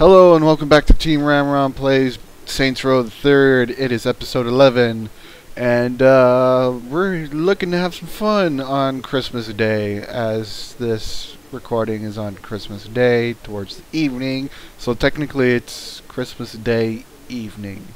Hello and welcome back to Team RamRom Plays Saints Row the Third. It is episode 11, and uh, we're looking to have some fun on Christmas Day, as this recording is on Christmas Day towards the evening. So technically, it's Christmas Day evening.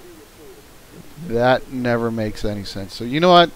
That never makes any sense. So you know what?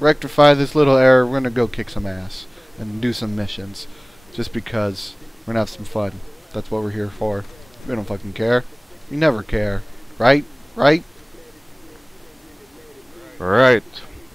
Rectify this little error. We're gonna go kick some ass and do some missions, just because we're gonna have some fun. That's what we're here for. We don't fucking care. We never care. Right? Right? Right.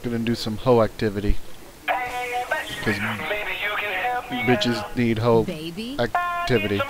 Gonna do some hoe activity. Because you bitches need hoe Baby, activity.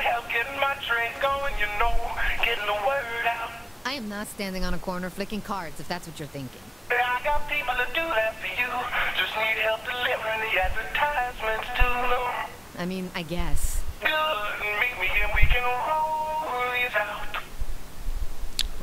I am not standing on a corner flicking cards if that's what you're thinking. I got people to do that for you. Just need help delivering the advertisements too. I mean, I guess. Good, meet me and we can roll these out.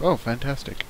Oh, fantastic.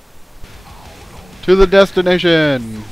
To the destination!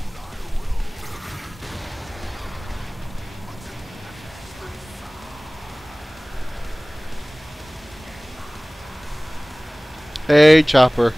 Hey, Chopper.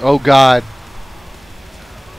Oh, God.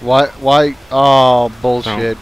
Why? Why? Oh, bullshit.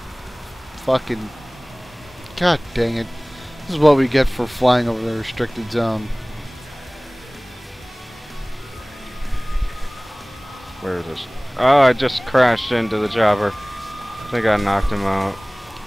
Fucking. God dang it. This is what we get for flying over the restricted zone. Where is this? Oh, I just crashed into the chopper. I think I knocked him out.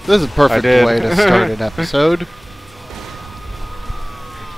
This is a perfect way to start an episode.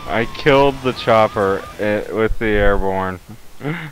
I killed the chopper eh, with the airborne.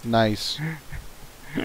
Nice.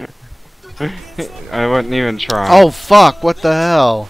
I wasn't even trying. Oh fuck, what the hell?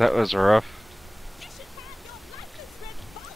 That was rough.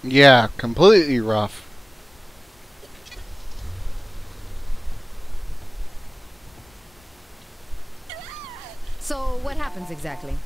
Yeah, completely rough. So, what happens exactly?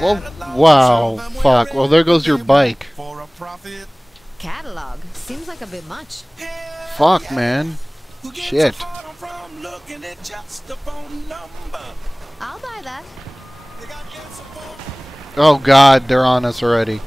Well, wow, fuck. Well, there goes your bike. Catalog. Seems like a bit much. Fuck, man. Shit. I'll buy that. Oh god, they're on us already.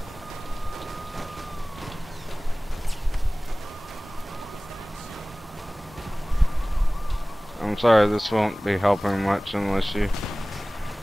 I'm sorry, this won't be helping much unless you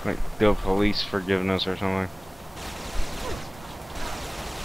like do police forgiveness or something.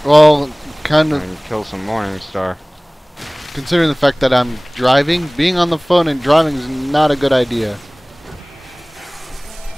Well, kind of And kill some Morningstar. considering the fact that I'm driving, being on the phone and driving is not a good idea.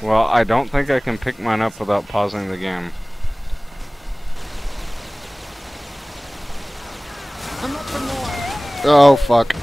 Well, I don't think I can pick mine up without pausing the game. I'm up for more. Oh fuck.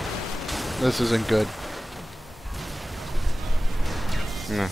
This isn't good. No.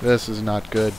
This is not good.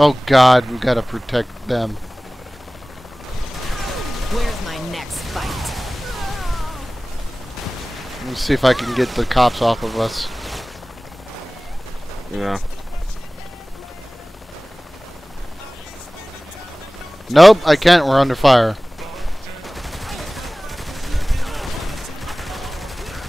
Oh god, we gotta protect them. Where's my next fight? Let's see if I can get the cops off of us. Yeah. Nope, I can't. We're under fire.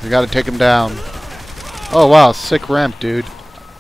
We gotta take him down. Oh wow, sick ramp, dude.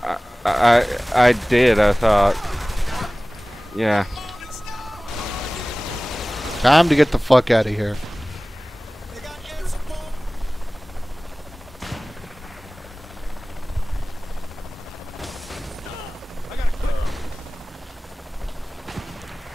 I I I did, I thought. Yeah. Time to get the fuck out of here.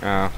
Yeah.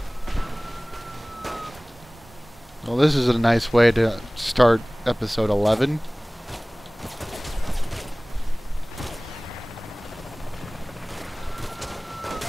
Well, this is a nice way to start episode 11.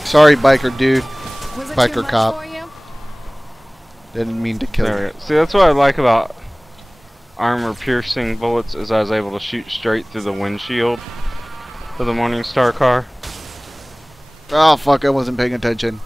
Sorry, biker dude. Biker cop. Didn't mean to kill There you. See, that's what I like about armor piercing bullets is I was able to shoot straight through the windshield of the Morningstar car. Oh, fuck, I wasn't paying attention.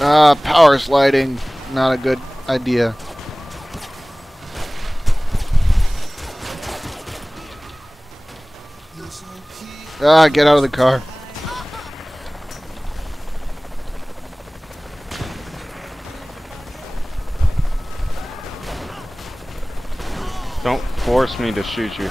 Ah, power sliding. Not a good idea. Ah, get out of the car. Don't force me to shoot you.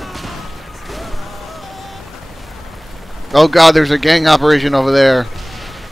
Oh god, there's a gang operation over there.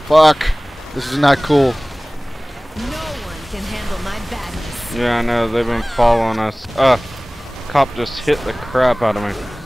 Fuck. This is not cool. No one can handle my badness. Yeah, I know. They've been following us. Ah, cop just hit the crap out of me.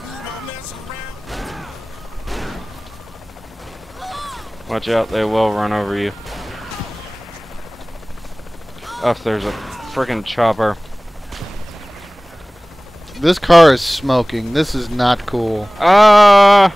Watch out, they will run over you. Oh, there's a freaking chopper. This car is smoking. This is not cool. Ah!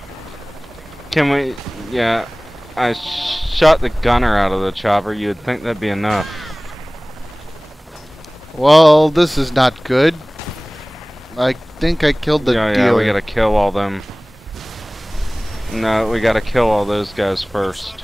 can we? Yeah, I shot the gunner out of the chopper. You would think that'd be enough. Well, this is not good. I think I killed the yeah, yeah, we gotta kill all them. No, we gotta kill all those guys first.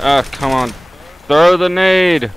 Ah, come on. Throw the nade!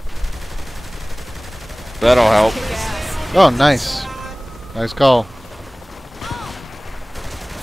That'll help. Oh, nice. Nice call.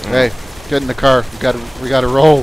Hey, get in the car. We gotta, we gotta roll.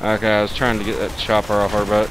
Okay, I was trying to get that chopper off our boat.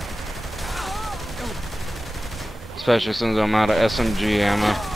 Especially since I'm out of SMG ammo.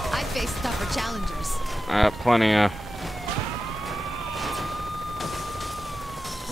I got plenty of...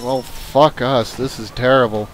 Well, fuck us. This is terrible.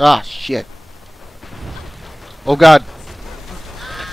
Ah, shit. Oh god.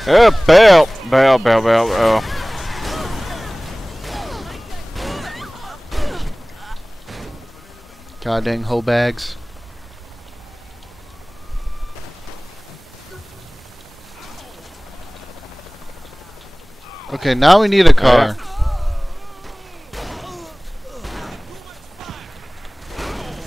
Eh, oh, bail! Bail, bail, bail, bail. God dang hoe bags. Okay, now we need a car.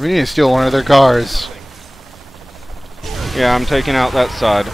We need to steal one of their cars. Yeah, I'm taking out that side.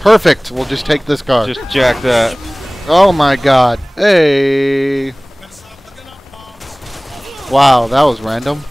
Perfect. We'll just take this car. Just jack that. oh my god. Hey. Wow, that was random.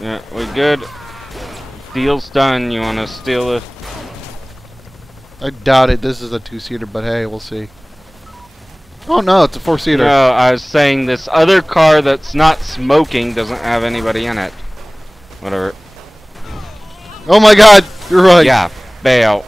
Yeah, we good. Deal's done. You want to steal it? I doubt it. This is a two-seater, but hey, we'll see. Oh no, it's a four-seater. No, I was saying this other car that's not smoking doesn't have anybody in it. Whatever. Oh my god, you're right. Yeah, bail.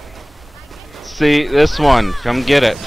See, this one. Come get it.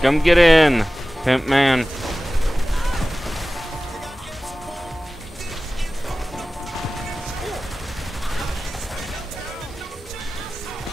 Come get in, pimp man.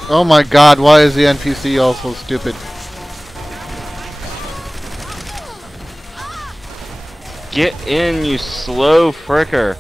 Oh my god, why is the NPC all so stupid? Get in, you slow fricker.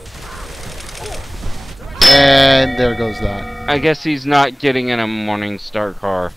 And there goes that. I guess he's not getting in a Morningstar car.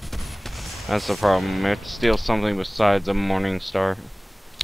That's the problem. We have to steal something besides a Morningstar.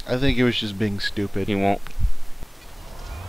I think he was just being stupid. He won't.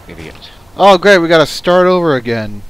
Idiot. Oh great, we gotta start over again.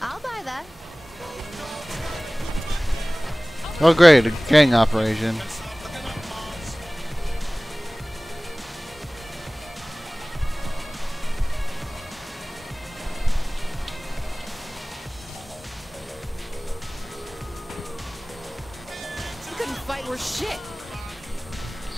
I'll buy that. Oh great, a gang operation.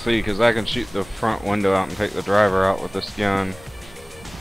See, because I can shoot the front window out and take the driver out with this gun.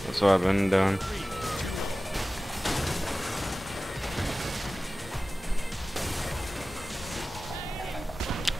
That's what I've been doing.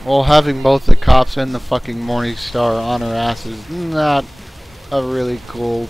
Well, having both the cops and the fucking Morningstar on our ass is not a really cool,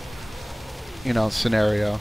you know, scenario.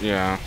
Yeah.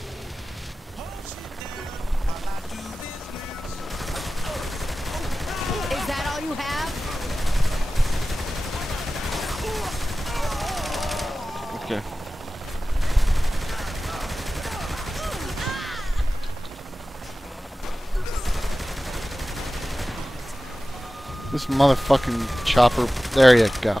Motherfucking chopper. There you go.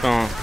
Come on.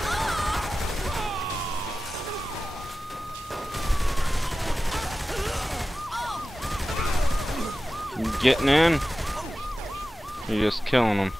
getting in? You're just killing them.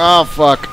Oh fuck.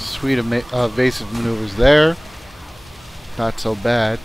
Sweet evasive maneuvers there. Not so bad.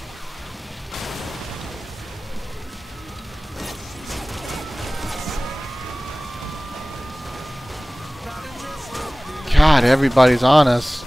God, everybody's on us.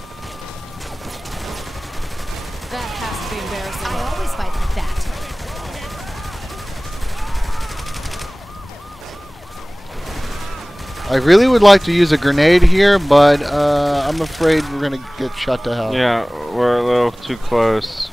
Really would like to use a grenade here, but uh, I'm afraid we're gonna get shot to hell. Yeah, we're a little too close.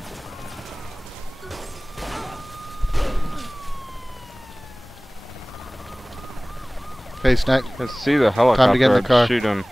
Okay, snack. Let's see the helicopter. Time to get in the car. Shoot him.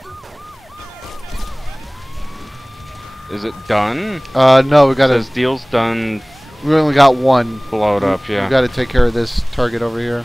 Is it done? Uh, no, we gotta. Says deal's done. We only got one. Blow it We- up. Yeah. We gotta take care of this target over here.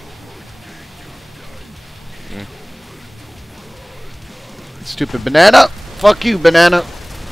Stupid banana! Fuck you, banana!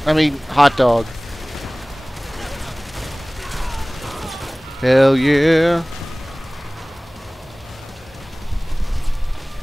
I mean, hot dog. Hell yeah.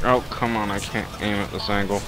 Oh come on! I can't aim at this angle.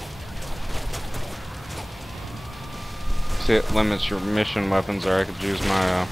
See, it limits your mission weapons, or I could use my. Uh,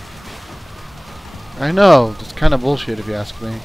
I know. It's kind of bullshit if you ask me.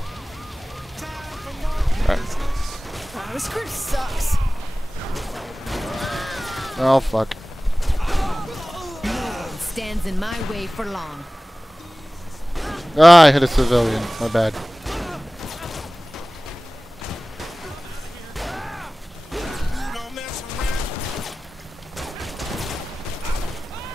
Wow, this crew sucks. Oh, fuck. Stands in my way for long. Ah, I hit a civilian. My bad.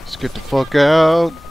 Let's get the fuck out.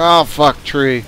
Oh, fuck, tree.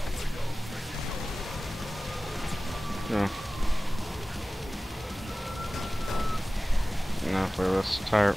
Enough of this tire.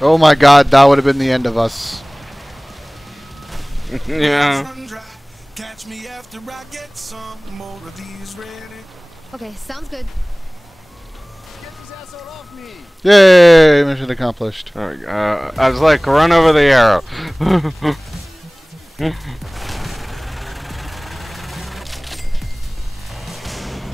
Oh my god, that would have been the end of us. yeah. Catch me after I get some more of these ready. Okay, sounds good. Get this asshole off me. Yay, mission accomplished. There. Uh, I was like, run over the arrow.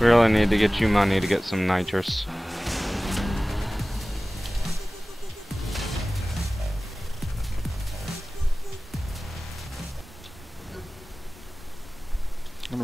really need to get you money to get some nitrous.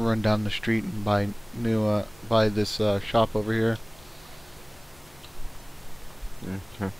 Run down the street and buy new, uh, buy this uh, shop over here. Okay.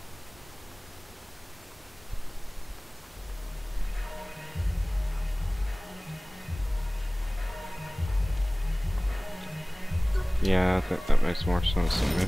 Yeah, I think that makes more sense to me.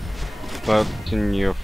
But can you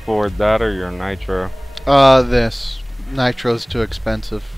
afford that or your nitro? Uh, this nitro's too expensive.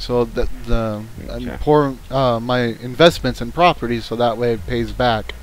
So that the I'm Okay. pour uh, my investments in property so that way it pays back.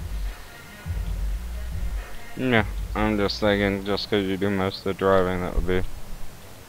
Yeah, I'm just thinking just because you do most of the driving, that would be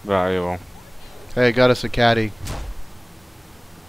valuable. Hey, got us a caddy.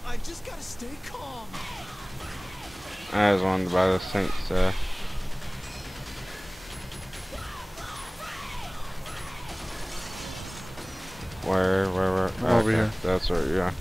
I just gotta stay calm. I just wanted to buy the Saints. Uh, where, where, where? Over okay, here. That's right. Yeah.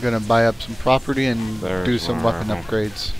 Gonna buy up some property and do some weapon upgrades.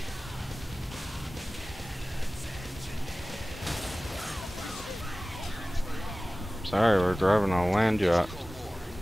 Sorry, we're driving a land yacht.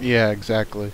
Yeah, exactly.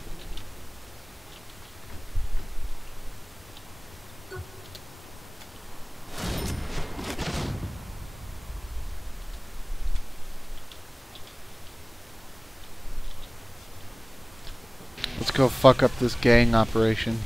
Go fuck up this gang operation.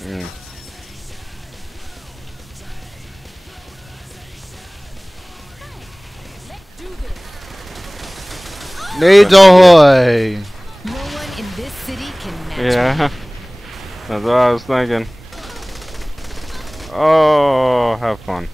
Mm. Nades ahoy! No one in this city can match. Yeah. That's what I was thinking. Oh, have fun.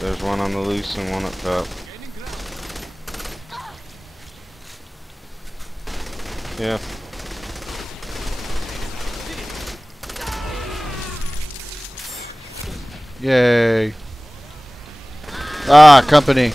There's one on the loose and one up top. Yeah. Yay. Ah, company.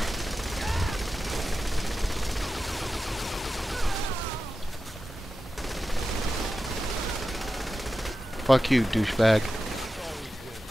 Fuck you, douchebag.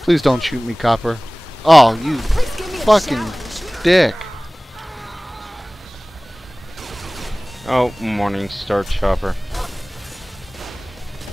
Please don't shoot me, copper. Oh, you Please give me a fucking dick. Oh, Morningstar chopper.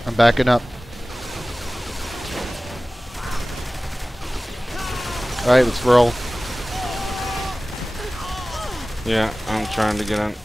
I'm backing up. Alright, let's roll. Yeah, I'm trying to get in.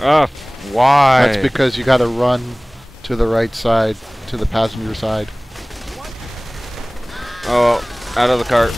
Ah, why? That's because you gotta run to the right side, to the passenger side. Oh, out of the cart.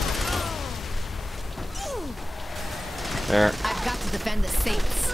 There. I've got to defend the Saints.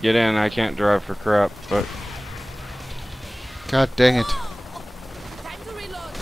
Get in. I can't drive for crap, but God dang it. Time to reload.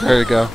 There you go.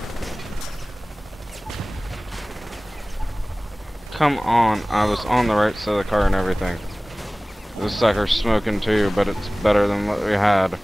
come on. I was on the right side of the car and everything. This sucker's smoking too, but it's better than what we had.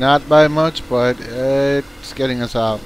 Not by much, but it's getting us out.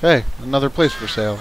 Hey, another place for sale.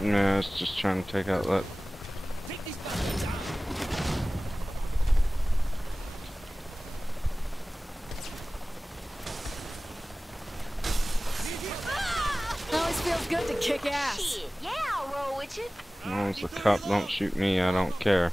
Yeah, it's just trying to take out that. Always feels good to kick ass. Yeah, I'll roll with you. As long as the cop don't shoot me, I don't care.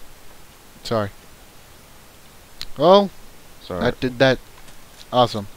Sorry. Oh, Sorry. that did that. Awesome.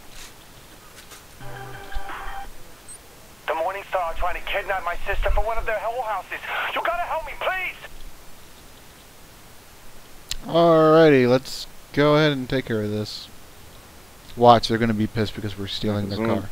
The Morningstar are trying to kidnap my sister for one of their whorehouses. You gotta help me, please! Alrighty, let's go ahead and take care of this. Watch, they're gonna be pissed because we're stealing their car.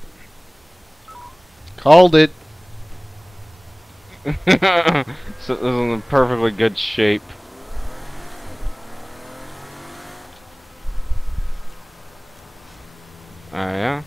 Called it. so this is in perfectly good shape. Ah, yeah?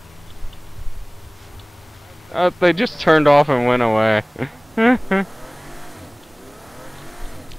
Uh, they just turned off and went away.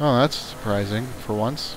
Oh, that's surprising for once.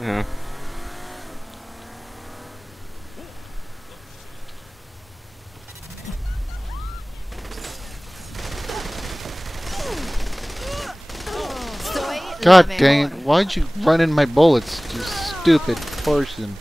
yeah. God la dang it! Why'd you run in my bullets, you stupid person?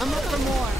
I'm up for more.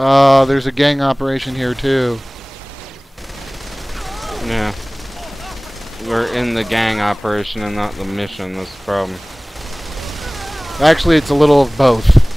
Oh, there's a gang operation here too. Yeah. We're in the gang operation and not the mission, that's the problem. Actually, it's a little of both.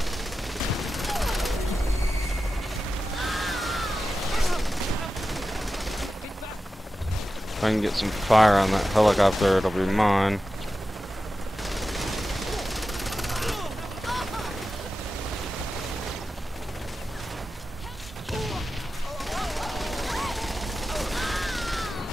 I can get some fire on that helicopter, it'll be mine.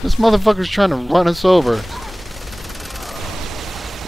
This motherfucker's trying to run us over.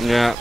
Yeah.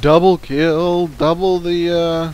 Double kill, double the, uh...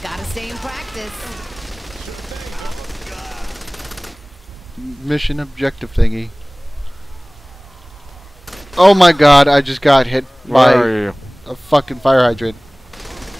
Gotta stay in practice. Mission objective thingy. Oh my god, I just got hit Where by a fucking fire hydrant.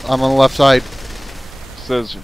I'm on the left side. says.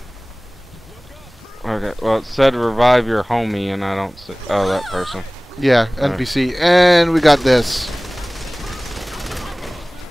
Okay, well it said revive your homie, and I don't see. Oh, that person. Yeah. NPC. And we got this.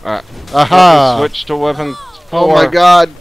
Alright. Aha! Switch to weapon Oh my god.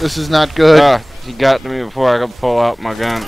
This is not good. Ah, he got to me before I could pull out my gun.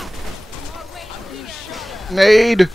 Nade.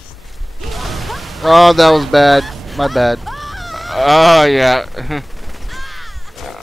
Oh, that was bad. My bad. Oh yeah.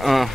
uh,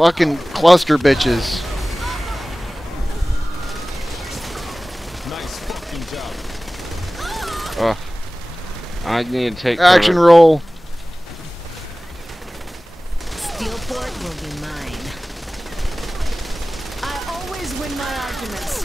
Fucking cluster bitches. Nice fucking job. I need to take Action roll. Steelport will be mine. I always win my arguments.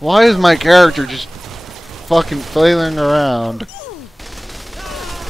Why is my character just fucking flailing around?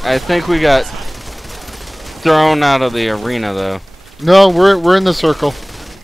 I think we got thrown out of the arena though. No, we're we're in the circle.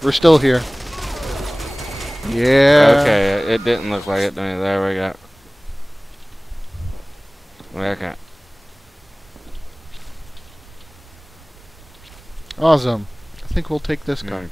We're still here. Yeah. Okay, it didn't look like it. There we go. Okay. Awesome. I think we'll take this guy.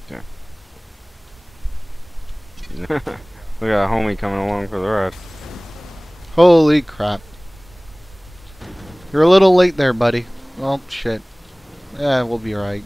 Okay. we got a homie coming along for the ride. Holy crap. You're a little late there, buddy. Well, shit. Yeah, we'll be alright.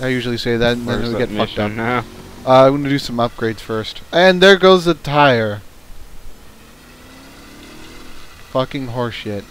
I usually say that and then we get fucked up. now? Uh, I'm gonna do some upgrades first. And there goes the tire. Fucking horseshit.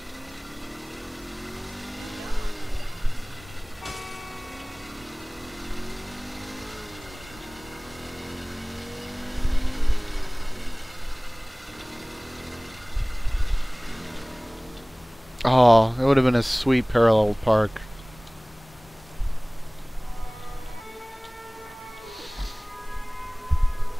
Oh, it would have been a sweet parallel park.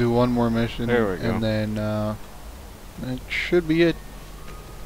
Do one more mission, There we go. and then uh, that should be it.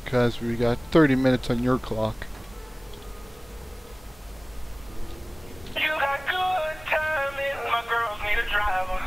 Because we got 30 minutes on your clock. You got good timing. My girls need a driver.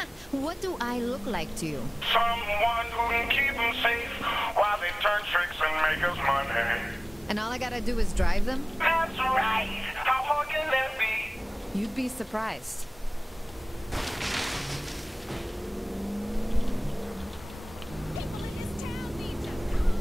What do I look like to you? Someone who can keep them safe while they turn tricks and make us money. And all I gotta do is drive them? That's right. How hard can that be? You'd be surprised.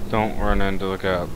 Don't run into the cop.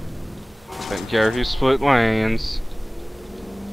Take care if you split lanes.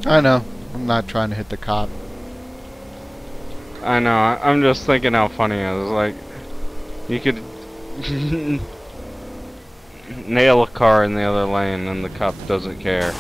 I know. I'm not trying to hit the cop. I know. I, I'm just thinking how funny it is. Like, you could nail a car in the other lane and the cop doesn't care.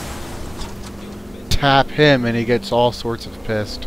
Tap him and he gets all sorts of pissed.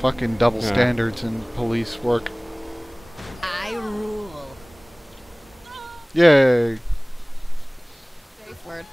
Fucking double Yeah. standards in police work. Yay. Safe word.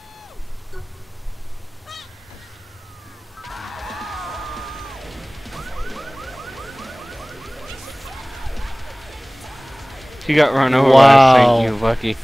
He got run over Wow. you lucky.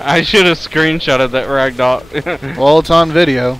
I should have screenshotted that ragdoll. Well, it's on video.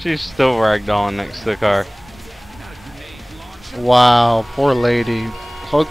She's still ragdolling next to the car. Wow, poor lady. Ho-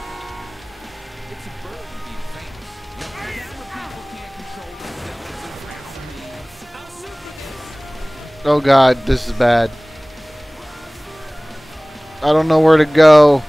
oh god, this is bad. I don't know where to go.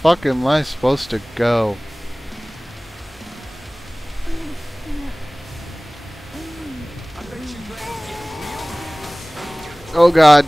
Fuck am I supposed to go? Oh god.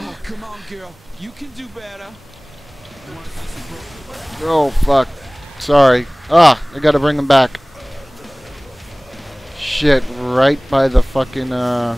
Oh, come on, girl. You can do better. Oh fuck. Sorry. Ah, I gotta bring him back. shit right by the fucking uh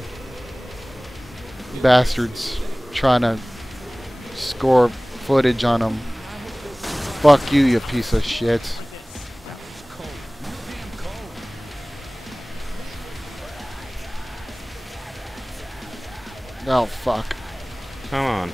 bastards trying to score footage on them. Fuck you, you piece of shit. Oh fuck. Come on.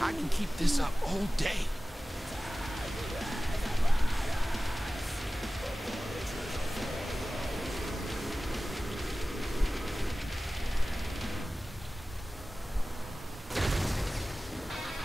I can keep this up all day.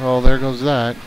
Well, there goes that.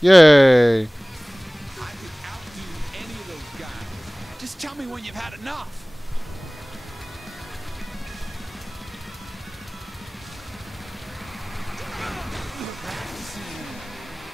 Yay! I could outdo any of those guys. Just tell me when you've had enough.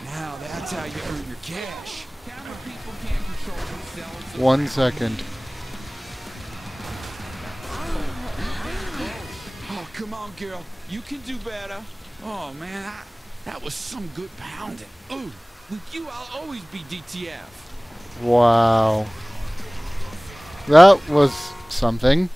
Now that's how you earn your cash. Camera people can't control themselves. so One second. Come on, girl. You can do better. Oh, man, I, that was some good pounding. Ooh, with you, I'll always be DTF. Wow. That was something.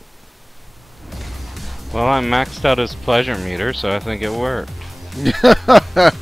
Well, I maxed out his pleasure meter, so I think it worked.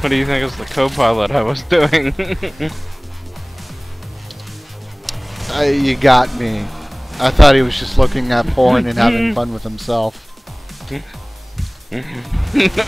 What do you think is the co-pilot I was doing? Uh, you got me. I thought he was just looking at porn and having fun with himself. no,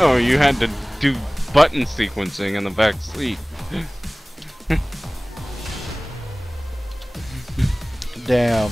oh, you had to do button sequencing in the back seat. Damn.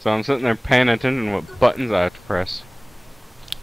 So I'm sitting there paying attention to what buttons I have to press.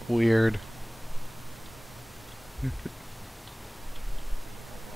Weird.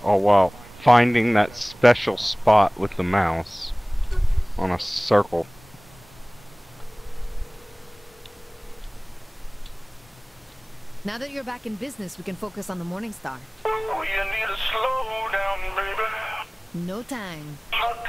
Oh wow. Finding that special spot with the mouse on a circle. Now that you're back in business, we can focus on the Morningstar. Oh, you need to slow down, baby. No time. Look,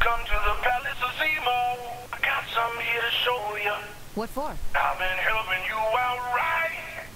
come to the Palace of Zemo. I got something here to show you. What for? I've been helping you out right.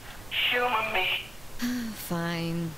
Humor me. Fine.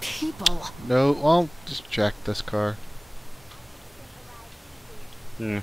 People. No, well, just check this car. Hmm.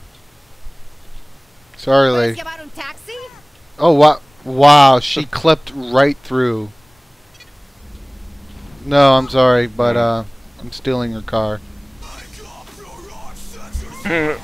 Sorry, ¿Puedes lady. llevar un taxi? Oh, wow. Wow, she clipped right through. No, I'm sorry, but, uh, I'm stealing your car.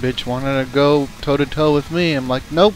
Bitch wanted to go toe to toe with me. I'm like, nope.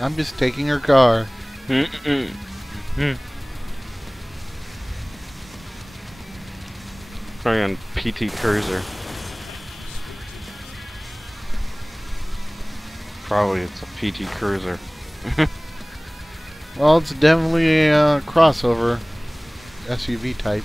I'm just taking her car. Mm-mm. Hmm. Sorry on PT Cruiser. Probably it's a PT Cruiser. Well, it's definitely a crossover SUV type.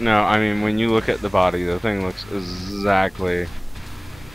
No, I mean when you look at the body, the thing looks exactly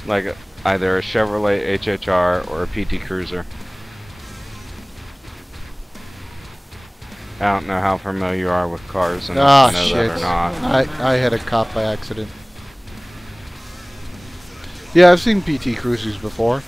like either a Chevrolet HHR or a PT Cruiser. I don't know how familiar you are with cars and Ah, know shit. that or not. I, I had a cop by accident. Yeah, I've seen PT Cruisers before.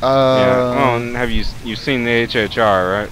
yeah. Uh, Well, and have you you seen the HHR, right?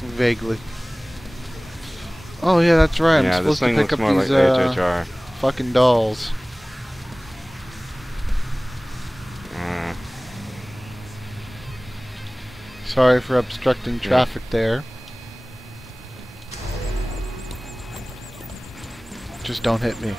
vaguely. Oh yeah, that's right. yeah, I'm this supposed to thing pick looks up more these like the uh, HHR. fucking dolls. Mm. Sorry for obstructing traffic there. Just don't hit me.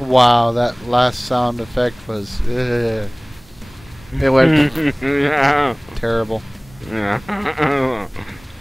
Wow, that last sound effect was ugh. it went yeah. terrible. Yeah. I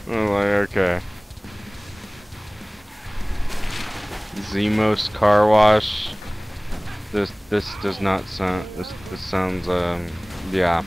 was like, okay. Zimos car wash. This this does not sound this this sounds um yeah.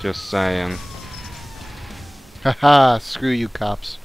Just saying. Haha, screw you cops.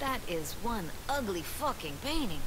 That is one ugly fucking painting.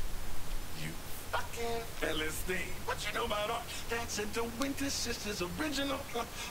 You fucking Philistine. What you know about art? That's a the Winter Sisters original.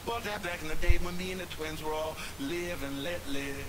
But that back in the day when me and the twins were all live and let live.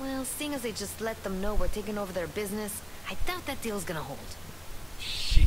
Well, seeing as they just let them know we're taking over their business, I doubt that deal's gonna hold. Shit.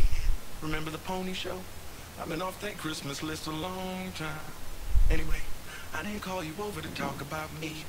Remember the pony show? I've been off that Christmas list a long time. Anyway, I didn't call you over to talk about me.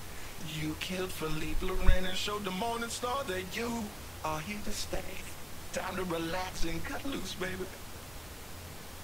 You killed Philippe Loren and showed the Morningstar that you are here to stay. Time to relax and cut loose, baby.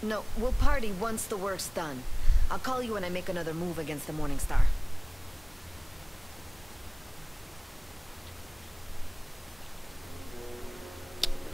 No, we'll party once the work's done. I'll call you when I make another move against the Morningstar.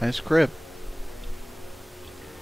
Nice crib.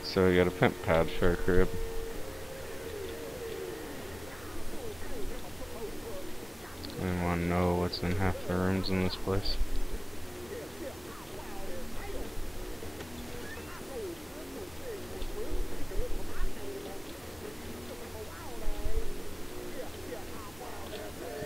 So we got a pimp pad for a crib. Anyone know what's in half the rooms in this place?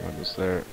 What is there?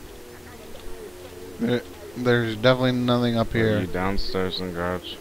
There- There's definitely nothing up here. downstairs in the garage?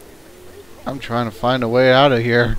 I'm trying to find a way out of here.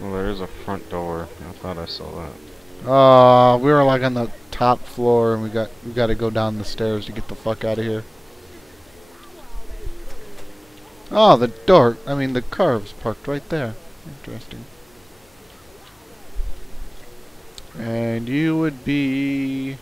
Well, there is a front door. I thought I saw that. Oh, we were like on the top floor, and we got we got to go down the stairs to get the fuck out of here. Oh, the door. I mean, the car was parked right there. Interesting. And you would be.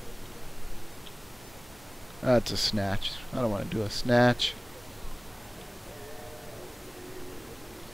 That's a snatch. I don't want to do a snatch.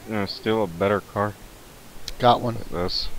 Know, steal a better car. Got one. Like this.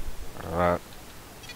That.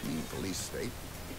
Mean police state.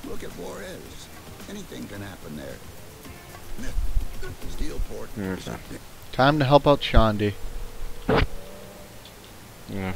Look at Juarez. Anything can happen there. Steelport. Here's a, Time to help out Shaundi. yeah.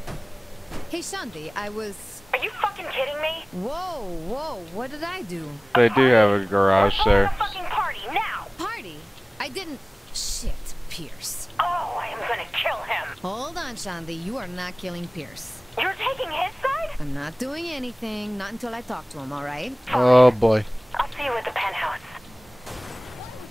Hey, Shaundi, I was. Are you fucking kidding me? Whoa, whoa, what did I do? They do have a garage there. fucking party now! Party? I didn't. Shit, Pierce. Oh, I am gonna kill him. Hold on, Shaundi, you are not killing Pierce. You're taking his side? I'm not doing anything, not until I talk to him, alright? Oh boy, I'll see you at the penthouse.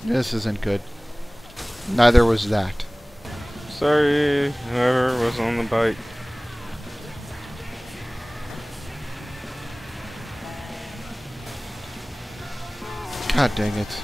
this isn't good. Neither was that. Sorry, whoever was on the bike. God dang it.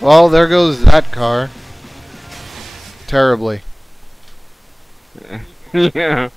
Well, there goes that car. Terribly. yeah.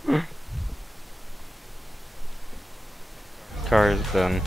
Car is done.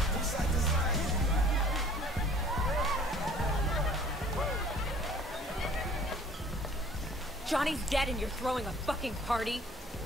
Johnny's dead and you're throwing a fucking party?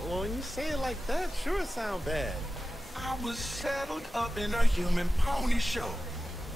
Well, when you say it like that, sure it sound bad. I was saddled up in a human pony show.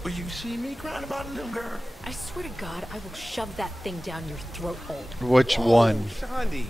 Will you see me crying about a little girl? I swear to God, I will shove that thing down your throat hole. Which one? Shaundi,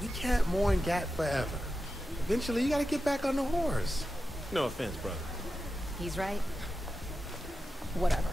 we can't mourn Gat forever. Eventually, you gotta get back on the horse. No offense, brother. He's right. Whatever.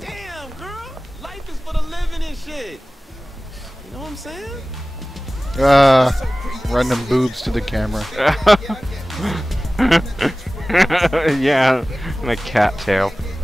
Damn, girl! Life is for the living and shit. You know what I'm saying? Uh, run them boobs to the camera. yeah, and a cattail. What's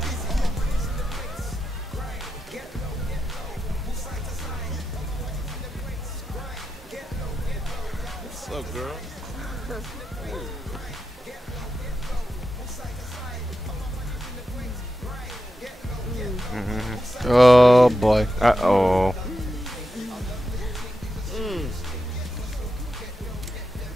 Oh boy. Uh oh.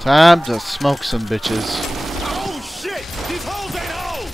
Time to smoke some bitches. Oh shit! These hoes ain't hoes!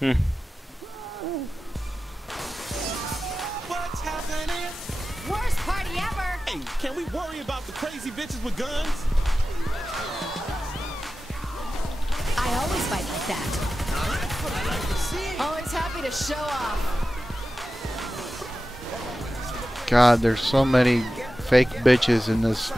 Hmm. What's with guns? I always fight like that. Oh, always happy to show off. God, there's so many fake bitches in this,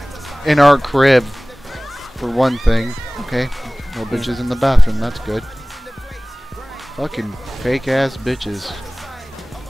in our crib. For one thing, okay, no bitches in the bathroom. That's good. Fucking fake ass bitches.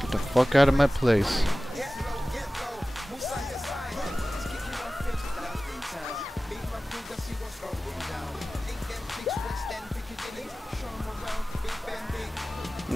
Get the fuck out of my place.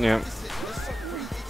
Yep.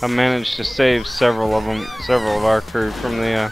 I managed to save several of them, several of our crew from the uh,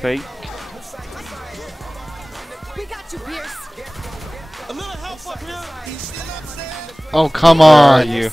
fake. We got you, Pierce. A little help up here. Oh, come Where are on. you?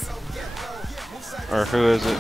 Or who is it?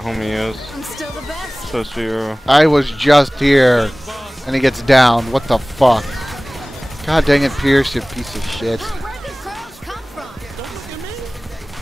Homie is. I'm still the best. Supposed to be uh, I was just here. And he gets down. What the fuck? God dang it, Pierce, you piece of shit. Where did crows come from? Don't look at me.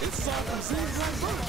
It's soft and seems like butter.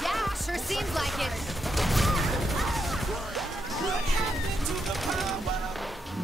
Yeah, sure seems like it.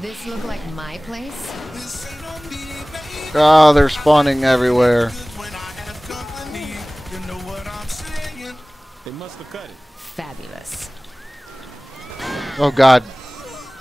This look like my place? Oh, they're spawning everywhere. Oh god.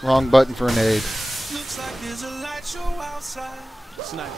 Wrong button for an aid. Looks like there's a light show outside. Sniper,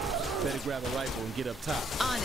better grab a rifle and get up top. On it.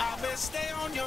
I best stay on your good side.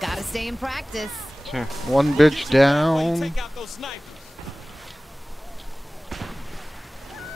Gotta stay in practice. Sure. One bitch down. Take out those snipers.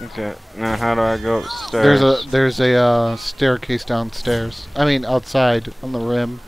Okay, now how do I go upstairs? There's a there's a uh, staircase downstairs. I mean outside on the rim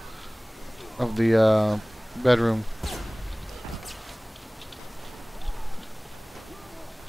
of the uh, bedroom.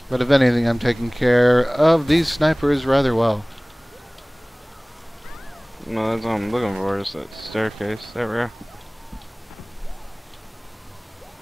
But if anything, I'm taking care of these snipers rather well. No, that's what I'm looking for, is that staircase. There we are.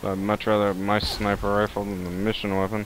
But I'd much rather have my sniper rifle than the mission weapon.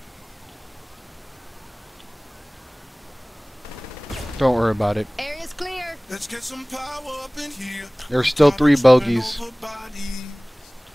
Don't worry about it. Area's clear. Let's get some power up in here. There's still three bogeys. Over.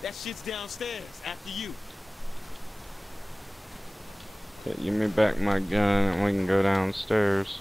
That shit's downstairs. After you. Okay, give me back my gun and we can go downstairs.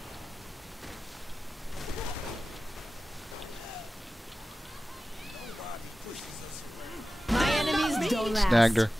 My enemies don't last. Snagged her.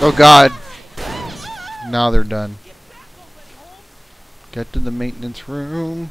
Oh god. Now they're done. Get to the maintenance room.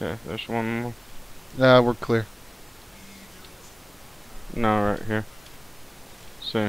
Okay, there's one more. Uh, we're clear. No, right here. See,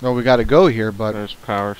Well, we gotta go here, but there's powers.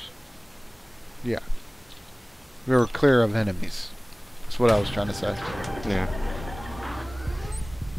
We were clear of enemies. That's what I was trying to say. Yeah.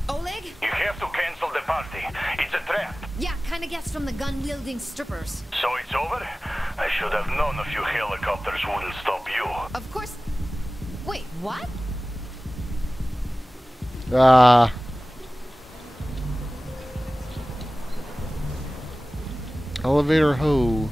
Oleg? You have to cancel the party. It's a trap. Yeah, kinda guessed from the gun-wielding strippers. So it's over? I should have known a few helicopters wouldn't stop you. Of course. Wait, what? Ah. Elevator ho.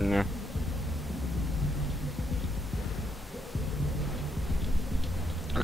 Yeah.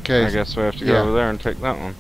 Okay. I guess we have to go yeah. over there and take that one.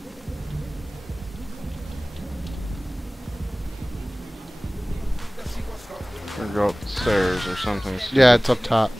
Or go upstairs or something. Yeah, it's up top.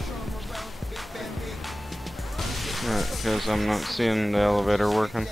Right, because I'm not seeing the elevator working.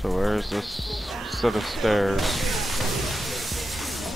So where's this set of stairs?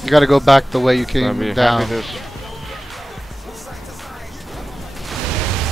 You gotta go back the way you came down.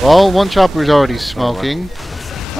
Well, one chopper's already smoking. Oh.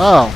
Oh.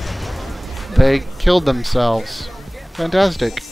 They killed themselves. Fantastic.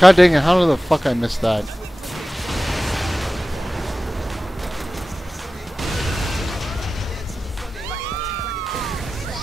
God dang it, how the fuck I missed that?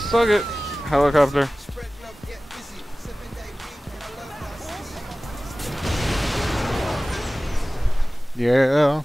Suck it, helicopter. Yeah.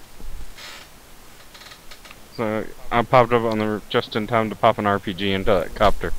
So I popped up on the roof just in time to pop an RPG into that copter.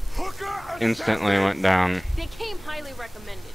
Instantly went down. They came highly recommended.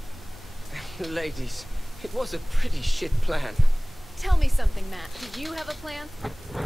Ladies, it was a pretty shit plan. Tell me something, Matt. Do you have a plan?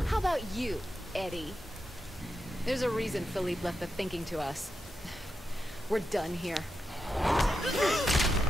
How about you, Eddie? There's a reason Philippe left the thinking to us. We're done here.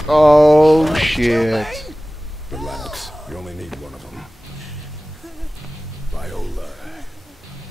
Oh shit. Relax. You only need one of them. Viola, uh,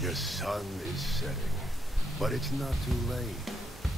your sun is setting, but it's not too late.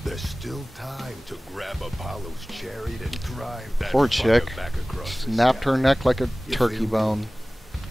There's still time to grab Apollo's chariot and drive that Poor chick. back across the Snapped her neck like a You turkey feel me? bone.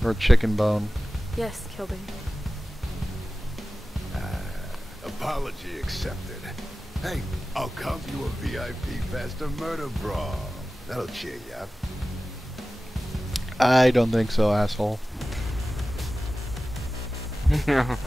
Or a chicken bone. Yes, Killbane. Ah, apology accepted. Hey, I'll comp you a VIP faster murder brawl. That'll cheer you up. I don't think so, asshole.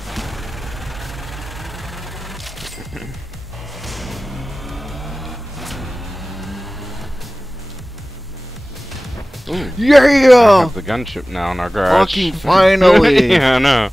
Ooh, I Yeah! have the gunship now in our garage. Fucking finally! yeah, I know.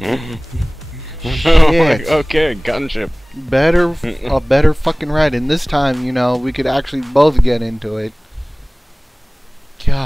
oh my, Shit. okay, gunship. Better, a better fucking ride. And this time, you know, we could actually both get into it.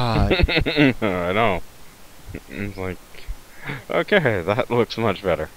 God. I know. It's like, okay, that looks much better.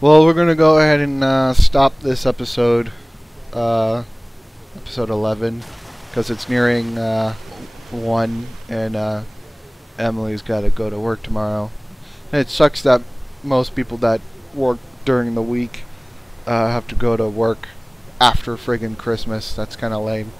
Well, we're gonna go ahead and uh, stop this episode, uh, episode 11, because it's nearing uh, one, and uh, Emily's got to go to work tomorrow. And it sucks that most people that work during the week uh, have to go to work after friggin' Christmas. That's kind of lame.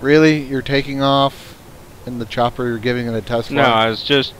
Really, you're taking off in the chopper? You're giving it a test flight. No? I was just,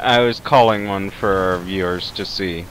I was calling one for our viewers to see.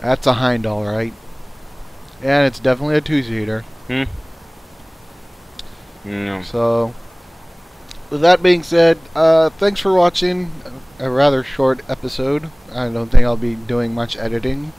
That's a hind, all right. And it's definitely a two-seater. Hmm. No. So, with that being said, uh, thanks for watching a rather short episode. I don't think I'll be doing much editing.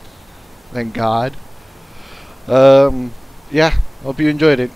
Thank God. Um, yeah, hope you enjoyed it.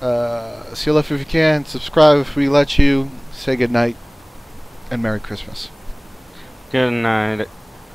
Uh, you up if you can. Subscribe if we let you. Say good night And Merry Christmas. Good night.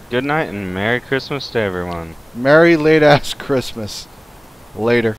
Good night and Merry Christmas to everyone. Merry late ass Christmas. Later.